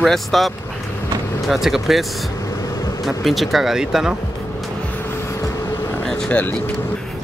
First rest stop. Gotta take a piss. Una pinche cagadita, ¿no? Actually.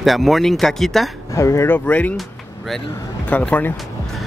That morning caquita. Have you heard of Redding, Ready? California?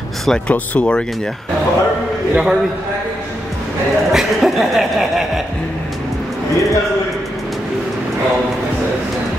It's like close to Oregon, yeah. Mira, Harvey.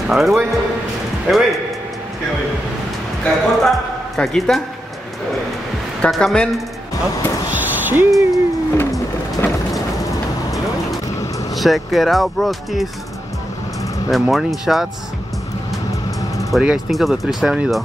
A ver, güey. Eh, güey. Cacota. Caquita. Cacamen. Check it out, broskis. The morning shots. What do you guys think of the 370 though?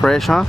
Fresh, huh?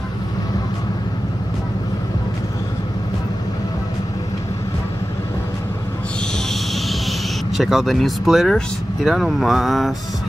Check out the new splitters. Mira nomás.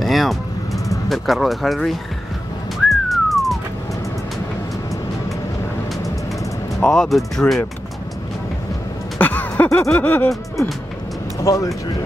Damn. El carro de Harry. All the drip. All the drip.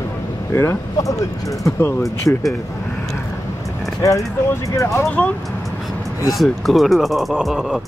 Mira. All the drip. All the drip. Hey, are these the ones you get at AutoZone? Ese culo.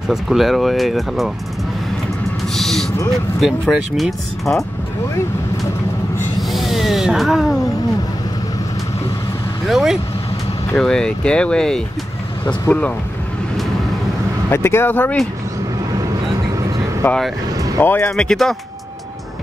Estás culero, güey. Déjalo. Them fresh meats, huh? Really? You know, güey? ¿Qué, güey? ¿Qué, güey? Estás culo. ¿Ahí te quedas, Harvey? Alright. Oh, ya me quito.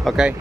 Okay.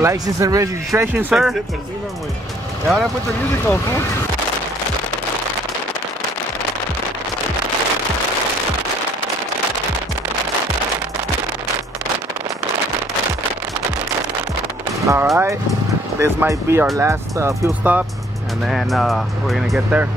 License and registration, sir. Exit por encima, güey. Y ahora put the music on, fool. All right, this might be our last uh, fuel stop, and then uh, we're gonna get there.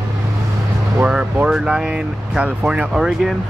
We're borderline California, Oregon.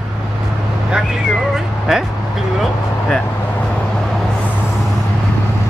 Ya, clean right? Eh? Clean? Yeah.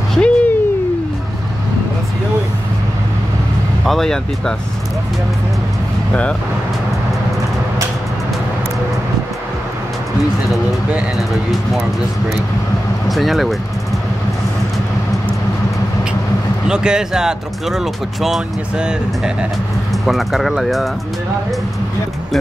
Sheesh. Ahora sí, ya, güey. The llantitas. Ahora sí, ya me entiendo. Yeah. Squeeze it a little bit and it'll use more of this brake. Enséñale, güey. No que es a troquero locochón, ya sabes. Con la carga ladeada.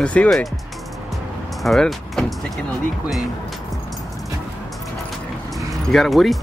Sí, güey. A ver, Taking a leak, güey. you got a Woody?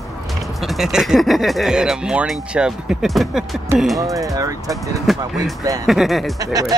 I got a morning chub. oh, wait, I already tucked it into my waistband. este, güey.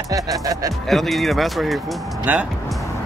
I don't think you need a mask right here, fool. ¿Nah?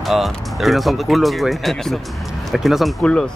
Oh, the Aquí no son culos, güey. Aquí no, aquí no son culos.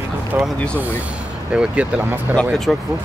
You know, trabajan de eso, güey. Eh, güey, quítate la máscara, Lock güey. the truck, fool.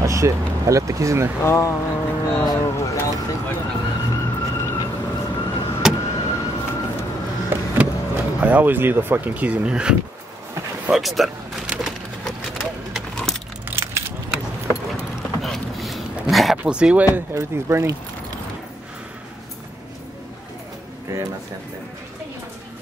Ah, shit. I left the keys in there. I always leave the fucking keys in here. Fuck's that. pues sí, güey. Everything's burning. Que más gente.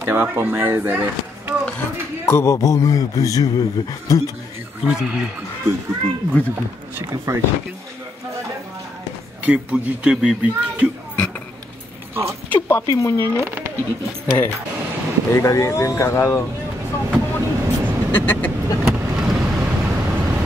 ¿Qué va a comer el bebé? Chicken fried chicken. ¿Qué poquito bebé? Oh, chupapi, muñeño. Eh. Bien, bien cagado.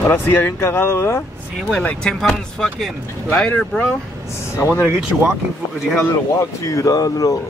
Ahora sí, ya bien cagado, ¿verdad? Sí, güey, like 10 pounds fucking lighter, bro. I wanted to get you walking, because you had a little walk to you, dog. A little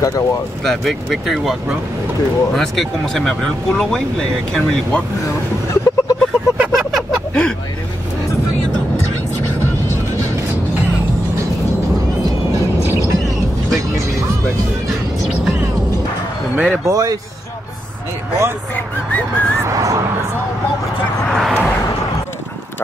caca walk. That big victory walk, bro. Okay, walk. No es que como se me abrió el culo, güey, like, I can't really walk. Big We made it, boys. All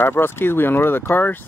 right, broskis, we unloaded the cars.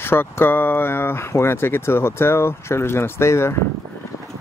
Truck, uh, we're gonna take it to the hotel. Trailer's gonna stay there.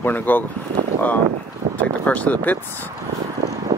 We're gonna go um, take the cars to the pits,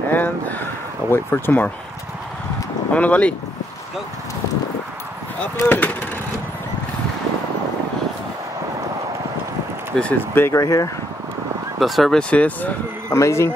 and I'll wait for tomorrow. Vámonos, Vali. Go. Upload it. This is big right here. The service is amazing.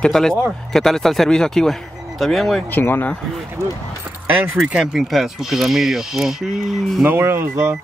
¿Qué tal, es- ¿Qué tal está el servicio aquí, güey? ¿Está bien, güey? Chingona. And free camping pass, I'm media, fool. Nowhere else, dog.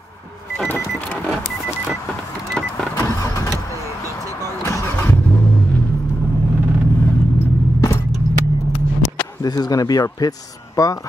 This is gonna be our pit spot.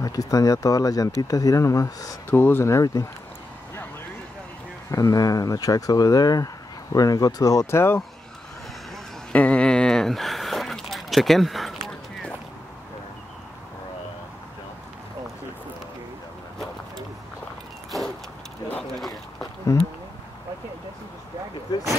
Aquí están ya todas las llantitas, mira nomás, tools and everything. And then the track's over there. We're gonna go to the hotel and check in. Hmm?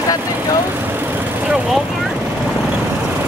that thing goes? Is Walmart?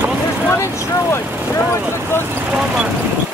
Well, there's one in Sherwood. Sherwood's the closest Walmart.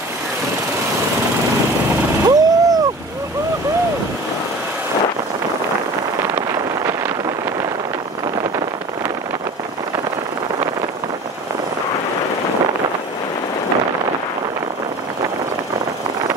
You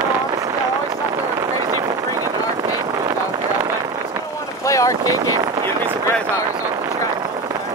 know, honestly, I always thought they were crazy for bringing an arcade booth out here. I'm like, who's gonna want to play arcade games? You'd be surprised, huh? Cars on the track all the time.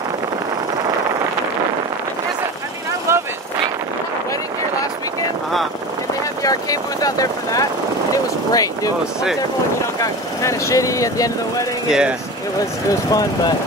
There's a- I mean, I love it. We we had a wedding here last weekend, Uh-huh. and they had the arcade booth out there for that. And it was great, dude. Oh, Once sick. everyone, you know, got kind of shitty at the end of the wedding. Yeah. It was, it was, it was fun, but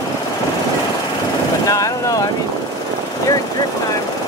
but no, I don't know. I mean, during drift time.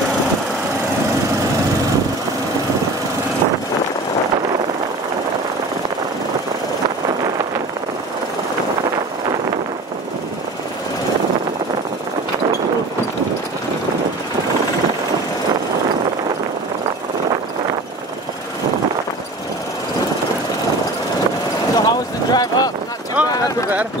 Drive up? Not too Oh, bad. not bad. Oh,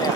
yeah.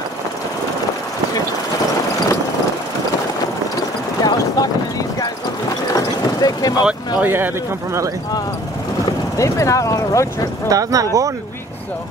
Yeah, I was talking to these guys over here. They came up from LA Oh yeah, they come from LA. Uh, they've been out on a road trip for That's like not going. few weeks, so.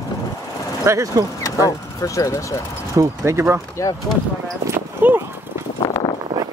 Right here's cool. Oh, for sure, that's right. Cool. Thank you, bro. Yeah, of course, my man. Thank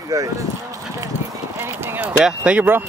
you guys. us know if you guys need anything else. Yeah, thank you, bro.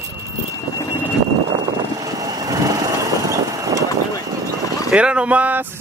Era nomás.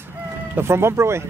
The front bumper, way.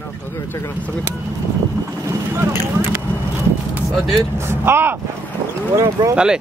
So, dude. Ah! What up, bro? Dale.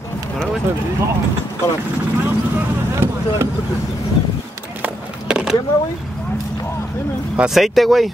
Aceite, güey.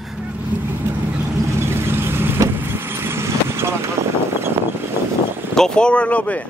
Go forward a little bit.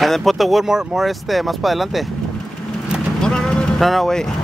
And then put the wood more, more este, más para adelante. No, no, no, no, no. No, no, wait.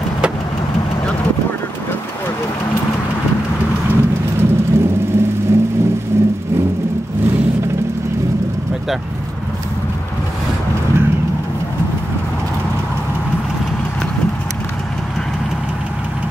There.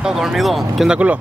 Oh, dormido. ¿Qué onda, culo?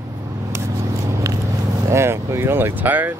Damn, you don't look tired?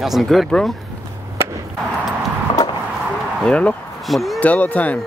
I'm good, bro. Míralo. Modelo time.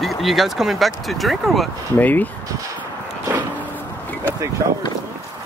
You, you guys coming back to drink or what? Maybe. You gotta take showers.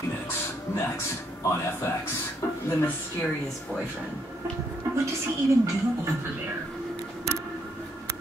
Phoenix, next on FX. The mysterious boyfriend. What does he even do over there?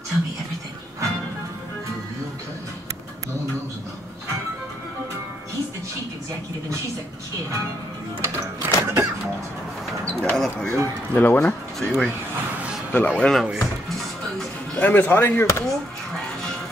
Tell me everything. It'll be okay. No one knows about this. He's the chief executive and she's a kid. Ya la pagué, güey. ¿De la buena? Sí, güey. De la buena, güey. Damn, it's hot in here, fool.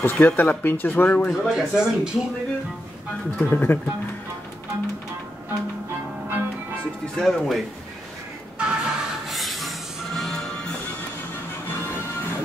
Pues quítate la pinche sweater, güey. You're like a 17, nigga. 67, güey.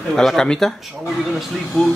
¿A la camita? Show 'em where you gonna sleep, fool.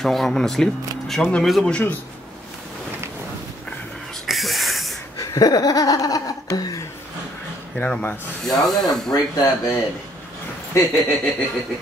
Show I'm gonna sleep. Show them the miserable shoes. Mira nomás. Y'all gonna break that bed.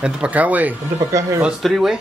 Vente para acá, güey. Vente pa' acá, Harry. Us three, güey.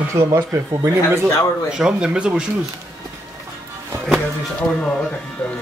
Into the mosh pit, fool. Bring I your miserable. showered. Show them the miserable shoes. Hey, guys, you shower no, la cajita, güey.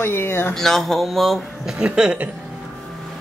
Oh, yeah. No homo.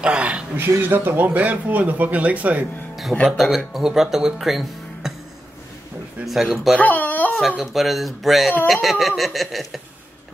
Ah. You sure he's got the one band, fool, in the fucking lakeside? Who brought the whip, Who brought the whipped cream? So I could butter. So I could butter this bread. Oh.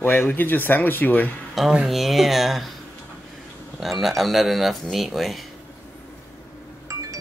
Wait, we could just sandwich you, güey. oh yeah. I'm not. I'm not enough meat, way.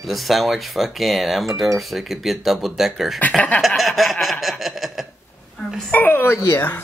Let's sandwich fucking Amador so it could be a double decker. Oh, yeah.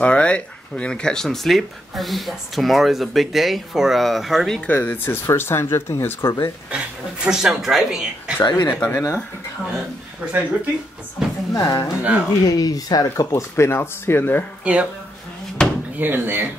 All right, we're gonna catch some sleep. Are we destined? Tomorrow is a big day for uh, Harvey because it's his first time drifting his Corvette. First time driving it. Driving it también, huh? become First time drifting? something. Nah, No. he, he- he's had a couple of spin outs here and there. Yep. Here and there.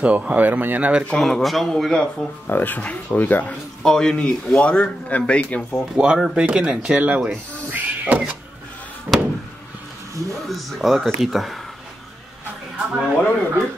So, a ver, mañana a ver cómo nos Show va. them what we got, fool. A ver, show- what we got. All you need water and bacon, fool. Water, bacon, and chela, güey. All the caquita.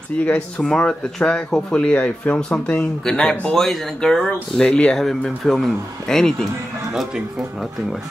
See you guys tomorrow at the track. Hopefully, I film something. Good night, boys and girls. Lately, I haven't been filming anything. Nothing, fool. Nothing, güey.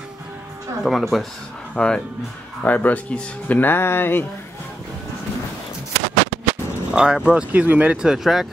Tómalo, pues. Alright. Alright, broskies. Good night. Alright, broskies. We made it to the track.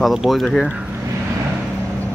All the boys are here.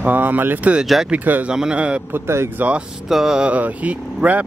Um, I lifted the jack because I'm gonna put the exhaust uh, heat wrap.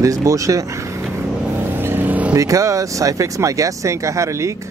This bullshit. Because I fixed my gas tank, I had a leak.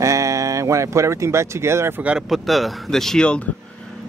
And when I put everything back together, I forgot to put the, the shield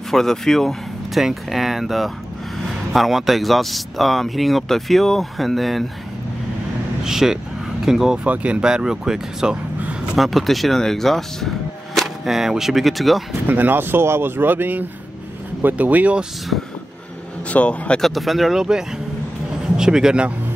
for the fuel tank. And uh, I don't want the exhaust um, heating up the fuel. And then shit can go fucking bad real quick. So I'm gonna put this shit on the exhaust and we should be good to go. And then also I was rubbing with the wheels. So I cut the fender a little bit. Should be good now.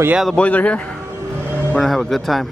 But yeah, the boys are here. We're gonna have a good time.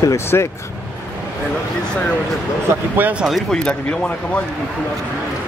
She looks sick. So aquí pueden salir for you. Like if you don't want to come on, you can pull out.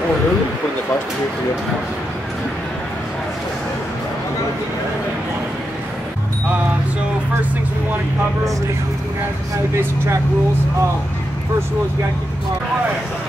Oh, really? Put in the car here for you. Um, so first things we want to cover over this weekend, guys, are kind of basic track rules. Um, first rule is you gotta keep the car.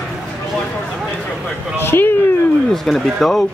Sheesh, it's gonna be dope.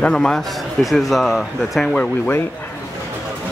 Ya nomás. This is uh, the tent where we wait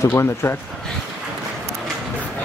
to go in the track.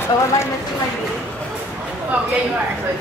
Oh, am I missing my meeting? Oh, yeah, you are actually.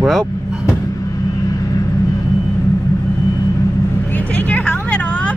Well, You take your helmet off.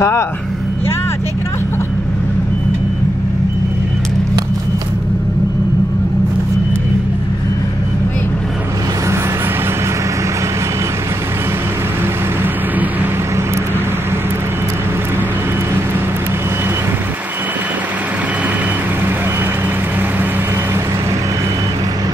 It's hot. Yeah, take it off. Wait.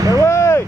Hey, wait!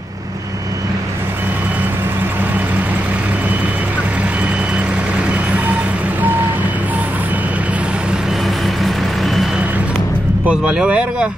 Pues valió verga.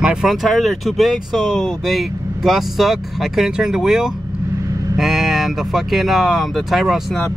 My front tires are too big, so they got stuck. I couldn't turn the wheel, and the fucking um the tie rod snapped.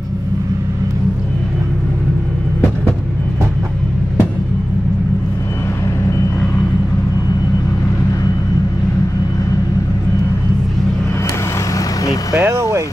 Ni pedo, güey.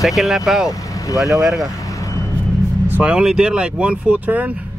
Second lap out. Y valió verga. So I only did like one full turn.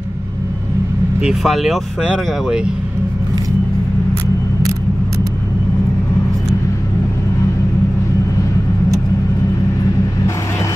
Y falló verga, güey.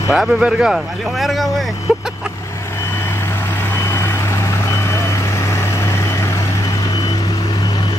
Happened, verga? Valió verga, güey.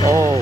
Oh,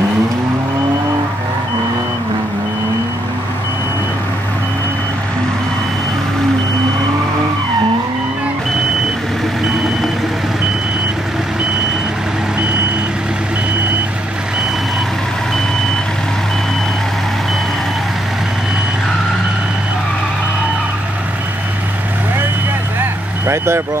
Right there, bro.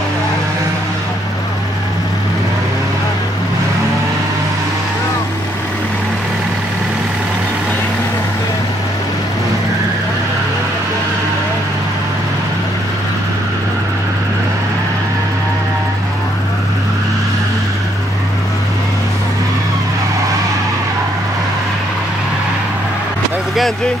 Again, G.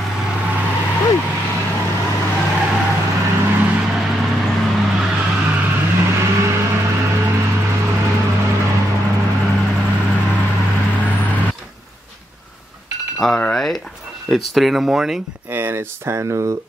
All right, it's three in the morning, and it's time to.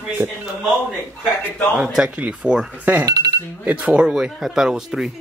Three in the morning, crack a Oh, dawn. it's actually four. it's four way. I thought it was three.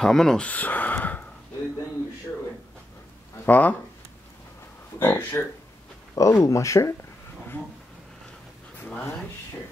Vámonos. Huh? Got your shirt. Oh, my shirt. My shirt.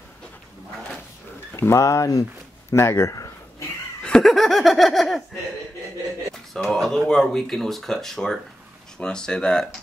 My shirt. My nagger. So, although our weekend was cut short, just want to say that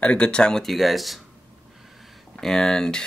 I had a good time with you guys. And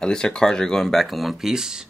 at least our cars are going back in one piece.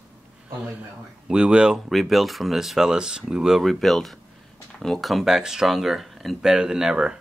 Only Mallory. We will rebuild from this, fellas. We will rebuild. And we'll come back stronger and better than ever.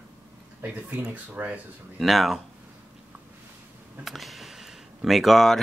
Like the phoenix rises from the. Now, may God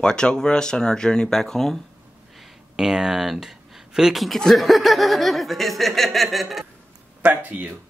watch over us on our journey back home. And Philly, can you get this fucking camera out of my face? back to you.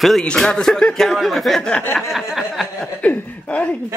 Philly, you should have this fucking camera in my face. Ay,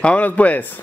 Vámonos pues.